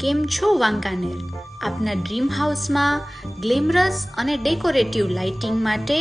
કેમ છો વાંકાનેર? આપના ડ્રીમ હાઉસમાં ગ્લેમરસ અને ડેકોરેટિવ લાઇટિંગ માટે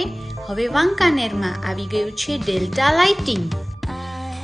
હવે વાંકાનેરમાં આવી ગયું છે ડેલ્ટા લાઇટિંગ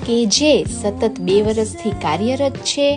કે જે સતત બે વર્ષથી કાર્યરત છે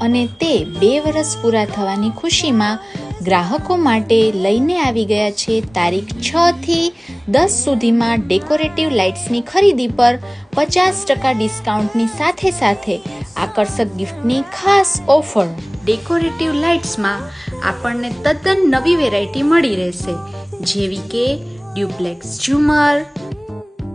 અને તે બે વર્ષ પૂરા થવાની ખુશીમાં ગ્રાહકો માટે લઈને આવી ગયા છે તારીખ છ થી દસ સુધીમાં ડેકોરેટિવ લાઇટ્સની ખરીદી પર પચાસ ટકા ડિસ્કાઉન્ટની સાથે સાથે આકર્ષક ગિફ્ટની ખાસ ઓફર. ડેકોરેટિવ લાઇટ્સમાં આપણને તદ્દન નવી વેરાયટી મળી રહેશે, જેવી કે ડ્યુપ્લેક્સ ઝુમર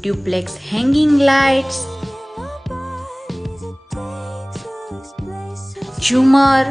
ડ્યુપ્લેક્સ હેંગિંગ લાઇટ્સ ઝુમર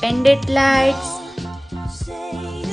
પેન્ડેટ લાઇટ્સ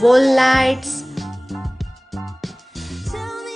વોલ લાઇટ્સ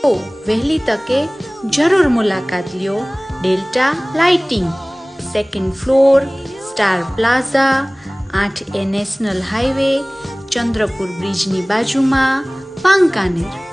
તો વહેલી તકે જરૂર મુલાકાત લ્યો delta lighting second floor star plaza, આઠ એ નેશનલ હાઈવે ચંદ્રપુર બ્રિજની બાજુમાં વાંકાનેર